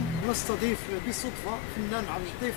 اليوم نستضيف بالصدفه فنان عبد اللطيف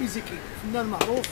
إيزيكي فنان معروف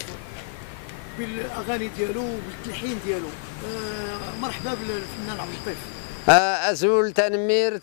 بالأغاني ديالو بالتلحين ديالو. آه، مرحبا بالفنان عبد اللطيف. آه، أزول تنمير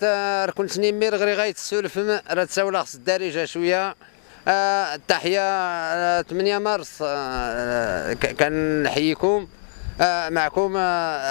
كنت نمير غير غيتسولف راه تساولا خص الدارجة شوية. آه، التحية آه، 8 مارس كنحييكم. معكم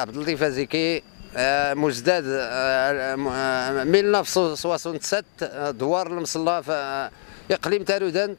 عبد اللطيف ازيكي آه، مجدد آه، م- آه، 1967 آه، دوار المصلى في إقليم تارودان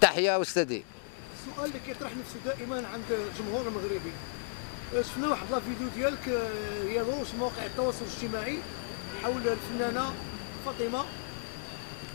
تحية أستاذي. السؤال اللي كيطرح نفسه دائما عند الجمهور المغربي. شفنا واحد لا فيديو ديالك يدور في مواقع التواصل الاجتماعي حول الفنانة فاطمة.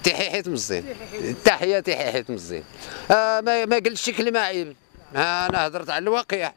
تحيحيت مزين تحيحيت. تحية تحيحيت مزين آه ما ما قلتش شي كلمه عيب آه أنا هضرت على الواقع.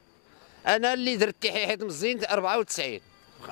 أنا اللي درت تحيحيت مزين 94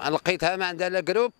لقيتها ما عندها لا جروب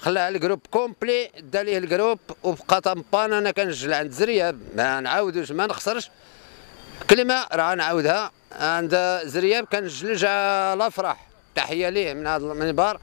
خلاها الجروب كومبلي دا ليه الجروب وبقى طمبان أنا كنجل عند زرياب ما نعاودوش ما نخسرش. كلمة راه نعاودها عند زرياب كنجلج على الافراح تحية ليه من هذا المنبر.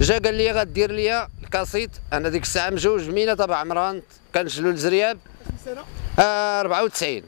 جا قال لي غدير لي الكاسيت أنا ديك الساعة مجوج مينا تبع عمران كنجلو لزرياب سنة؟ آه 94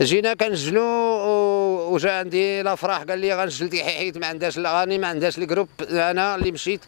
جينا كنجلو و- وجا عندي الافراح قال لي غنجل تحيحيت ما عندهاش الاغاني ما عندهاش الجروب أنا اللي مشيت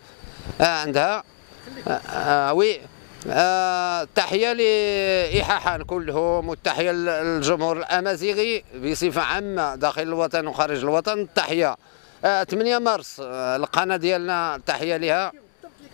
آه عندها. آه آه وي. آه تحيه لايحاحان كلهم والتحية للجمهور الأمازيغي بصفة عامة داخل الوطن وخارج الوطن. تحيه آه 8 مارس آه القناة ديالنا تحيه لها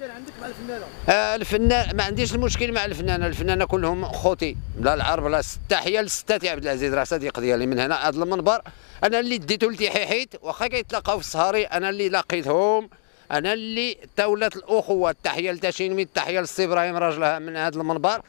كان عندك مع الفنانه آه، الفنان ما عنديش المشكل مع الفنانه الفنانه كلهم خوتي. لا العرب لا تحيه للستات عبد العزيز راه صديق ديالي من هنا هذا المنبر. أنا اللي ديتو لتحيحيت واخا كيتلاقاو في السهاري أنا اللي لقيتهم أنا اللي تولت الاخوه التحيه لتشينمي التحيه للسي إبراهيم راجلها من هذا المنبر.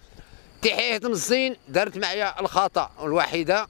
تحيحيت مزين دارت معايا الخطأ الوحيدة.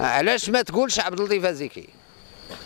علاش ما تقولش عبد اللطيف أزيكي؟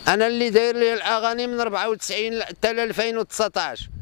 أنا اللي داير لي الأغاني من 94 حتى 2019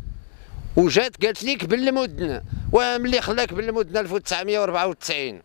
وجات قالت لك بالمدن وملي خلاك بالمدن 1994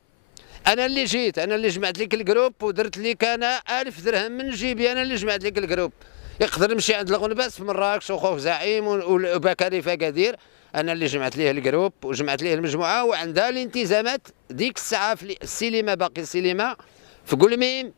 أنا اللي جيت أنا اللي جمعت لك ال groupe ودرت لك أنا 1000 درهم من جيبي أنا اللي جمعت لك ال groupe. يقدر نمشي عند الغنباس في مراكش وخوف زعيم وبكري فقادير أنا اللي جمعت ليه ال groupe وجمعت ليه المجموعة وعندها الالتزامات ديك الساعة في السينما باقي السينما. في قلميم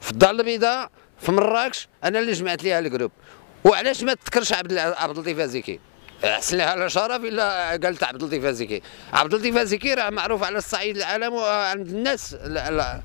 في الدار البيضاء في مراكش أنا اللي جمعت ليها ال groupe. وعلاش ما تذكرش عبد اللطيف أزيكي؟ أحسن لها شرف إلا قالت عبد اللطيف ازيكي عبد اللطيف ازيكي راه معروف على الصعيد العالم وعند الناس. لا لا.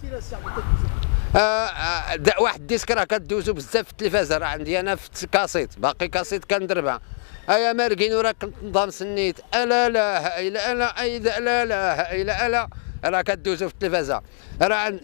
آه، آه، واحد الديسك راه كدوزو بزاف في التلفازة. راه عندي أنا في كاسيت. باقي كاسيت كندربها أيا ماركين وراه كنت نظام سنيت. ألا لا إلا ألا ايدا لا لا إلا ألا. راه كدوزو في التلفازة. راه.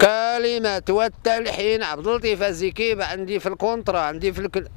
كلمات والتلحين. عبد اللطيف الزكي عندي في الكونترا عندي في الكل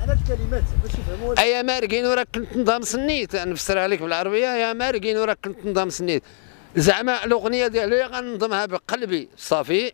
معنى الكلمات باش يفهموها ايا ماركين وراك كنت نظام سنيت نفسرها لك بالعربية يا ماركين وراك كنت نظام سنيت. زعما الأغنية ديالي غنظمها بقلبي صافي.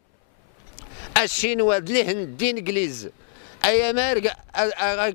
الشينوا الهند إنجليز. ايا مارك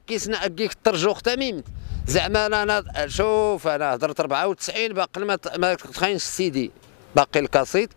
كيسنا كيك الترجوخ تميم زعما أنا شوف أنا هضرت 94 باقي ما تخاينش السيدي باقي الكاسيت.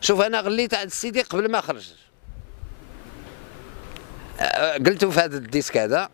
شوف أنا غليت عند السيدي قبل ما خرج أه، قلتو في هذا الديسك هذا.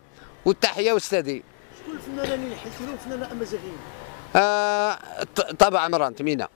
والتحية استاذي شكون الفنانة اللي فنانة امازيغيين آه ط- طبع عمران تمينة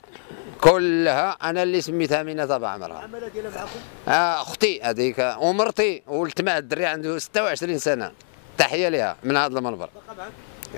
كلها أنا اللي سميتها مينا طبع عمران. العماله ديالها معكم؟ آه أختي هذيك ومرتي ولد مع الدري عنده 26 سنة. تحية لها من هذا المنبر.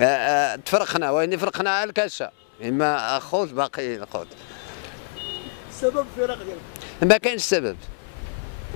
آه آه تفرقنا وين فرقنا على الكاشه إما أخوت باقي اخوت السبب الفراق ديالك؟ ما كانش سبب.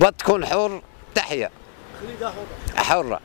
بغات تكون حر تحية. خليها حرة. حرة.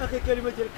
أخي كلمة ديالك.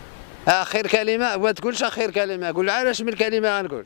آخر كلمة؟ ما تقولش آخر كلمة. قول علاش من كلمه غنقول؟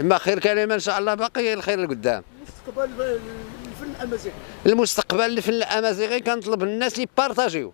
إما خير كلمة إن شاء الله باقي الخير لقدام. مستقبل الفن الأمازيغي. المستقبل اللي في الأمازيغي كنطلب الناس يبارطاجيو.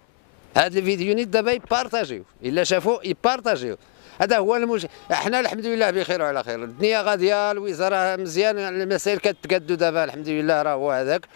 هاد الفيديوهات دابا يبارطاجيو. إلا شافوا يبارطاجيو. هذا هو المش... إحنا الحمد لله بخير وعلى خير. الدنيا غادية الوزارة مزيان المسائل كتقادو دابا الحمد لله راه هو هذاك.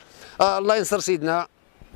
آه الله ينصر سيدنا.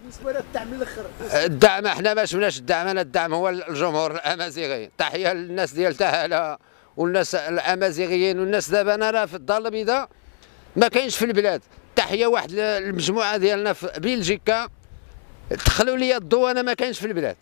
بالنسبة للدعم الأخر. الدعم إحنا ما شفناش الدعم أنا الدعم هو الجمهور الأمازيغي. تحية للناس ديال تهلا والناس الأمازيغيين والناس دابا. أنا راه في الدار البيضاء ما كاينش في البلاد. تحية واحد المجموعه ديالنا في بلجيكا. دخلوا لي الضوء أنا ما كاينش في البلاد.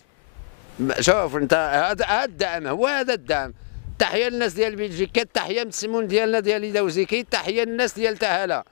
شوف أنت هذا الدعم هو هذا الدعم. تحية للناس ديال بلجيكا تحية من ديالنا ديال ليدا وزيكي تحية للناس ديال تهلا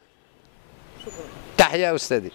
تحية أستاذي.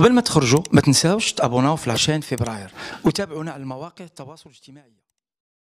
قبل ما تخرجوا ما تنساوش تابوناو في العشرين فبراير وتابعونا على المواقع التواصل الاجتماعي.